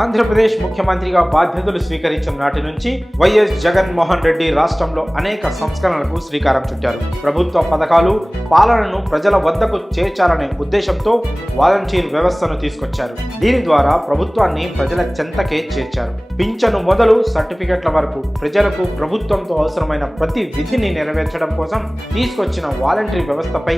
ఆంధ్రప్రదేశ్ ముఖ్యమంత్రిగా బాధ్యతలు స్వీకరించిన నాటి నుంచి వైఎస్ జగన్మోహన్ రెడ్డి రాష్ట్రంలో అనేక సంస్కరణలకు శ్రీకారం చుట్టారు. ప్రభుత్వ పథకాలు పాలనను ప్రజల వద్దకు చేర్చాలనే ఉద్దేశంతో వాలంటీర్ వ్యవస్థను తీసుకొచ్చారు. దీని ద్వారా ప్రభుత్వాన్ని ప్రజల చెంతకే చేర్చారు. పింఛను మొదలు సర్టిఫికెట్ల వరకు ప్రజలకు ప్రభుత్వంతో అవసరమైన ప్రతి విధిని నెరవేర్చడం కోసం తీసుకొచ్చిన వాలంటరీ వ్యవస్థపై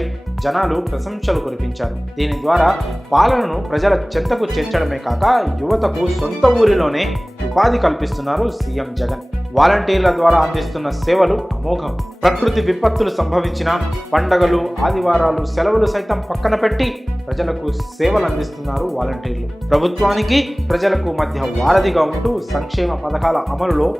జనాలు ప్రశంసలు కురిపించారు. దీని ద్వారా పాలనను ప్రజల చెంతకు చేర్చడమే కాక యువతకు సొంత ఊరిలోనే ఉపాధి కల్పిస్తున్నారు సీఎం జగన్. వాలంటీర్ల ద్వారా అందిస్తున్న సేవలు అమోఘం. ప్రకృతి విపత్తులు సంభవించిన పండగలు ఆదివారాలు సెలవులు సైతం పక్కన పెట్టి ప్రజలకు సేవలు అందిస్తున్నారు వాలంటీర్లు. ప్రభుత్వానికి ప్రజలకు మధ్య వారధిగా ఉంటూ సంక్షేమ పథకాల అమలులో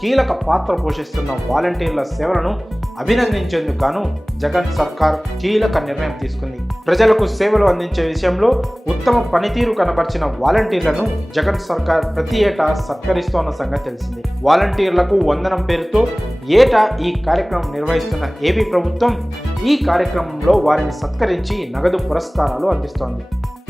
కీలక పాత్ర పోషిస్తున్న వాలంటీర్ల సేవలను అభినందించేందుకు గాను జగన్ సర్కార్ కీలక నిర్ణయం తీసుకుంది. ప్రజలకు సేవలు అందించే విషయంలో ఉత్తమ పనితీరు కనబర్చిన వాలంటీర్లను జగన్ సర్కార్ ప్రతి ఏటా సత్కరిస్తోన్న సంగతి తెలిసింది. వాలంటీర్లకు వందనం పేరుతో ఏటా ఈ కార్యక్రమం నిర్వహిస్తున్న ఏపీ ప్రభుత్వం ఈ కార్యక్రమంలో వారిని సత్కరించి నగదు పురస్కారాలు అందిస్తోంది.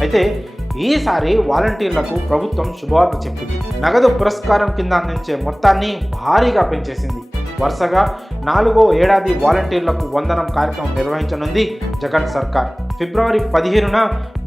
అయితే ఈసారి వాలంటీర్లకు ప్రభుత్వం శుభవార్త చెప్పింది. నగదు పురస్కారం కింద అందించే మొత్తాన్ని భారీగా పెంచేసింది. వరుసగా నాలుగో ఏడాది వాలంటీర్లకు వందనం కార్యక్రమం నిర్వహించనుంది జగన్ సర్కార్. ఫిబ్రవరి పదిహేనున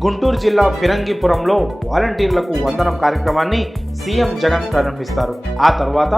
గుంటూరు జిల్లా ఫిరంగిపురంలో వాలంటీర్లకు వందనం కార్యక్రమాన్ని సీఎం జగన్ ప్రారంభిస్తారు. ఆ తర్వాత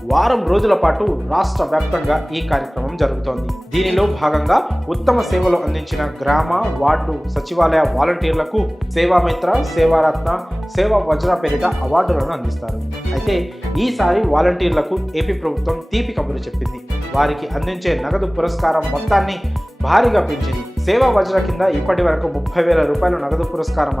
వారం రోజుల పాటు రాష్ట్ర వ్యాప్తంగా ఈ కార్యక్రమం జరుగుతోంది. దీనిలో భాగంగా ఉత్తమ సేవలు అందించిన గ్రామ వార్డు సచివాలయ వాలంటీర్లకు సేవామిత్ర సేవారత్న సేవా వజ్ర పేరిట అవార్డులను అందిస్తారు. అయితే ఈసారి వాలంటీర్లకు ఏపీ ప్రభుత్వం తీపి కబురు చెప్పింది. వారికి అందించే నగదు పురస్కారం మొత్తాన్ని భారీగా పెంచింది. సేవా వజ్ర కింద ఇప్పటి వరకు ముప్పై వేల రూపాయలు నగదు పురస్కారం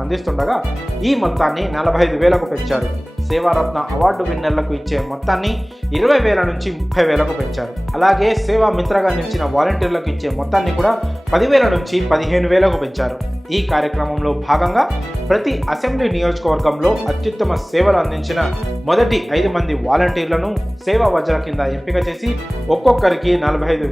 అందిస్తుండగా ఈ మొత్తాన్ని నలభై ఐదు వేలకు పెంచారు. సేవారత్న అవార్డు విన్నర్లకు ఇచ్చే మొత్తాన్ని ఇరవై వేల నుంచి ముప్పై వేలకు పెంచారు. అలాగే సేవా మిత్రగా నిలిచిన వాలంటీర్లకు ఇచ్చే మొత్తాన్ని కూడా పదివేల నుంచి పదిహేను వేలకు పెంచారు. ఈ కార్యక్రమంలో భాగంగా ప్రతి అసెంబ్లీ నియోజకవర్గంలో అత్యుత్తమ సేవలు అందించిన మొదటి ఐదు మంది వాలంటీర్లను సేవా వజ్ర కింద ఎంపిక చేసి ఒక్కొక్కరికి నలభై ఐదు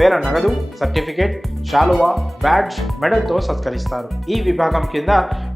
వేల నగదు సర్టిఫికేట్ శాలువా బ్యాడ్జ్ మెడల్తో సత్కరిస్తారు. ఈ విభాగం కింద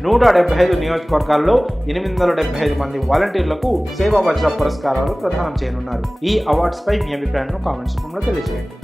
నూట డెబ్బై ఐదు నియోజకవర్గాల్లో ఎనిమిది వందల డెబ్బై ఐదు మంది వాలంటీర్లకు సేవా వజ్ర పురస్కారాలు ప్రదానం చేయనున్నారు. ఈ అవార్డ్స్ పై మీ అభిప్రాయాలను కామెంట్స్ రూపంలో తెలియజేయండి.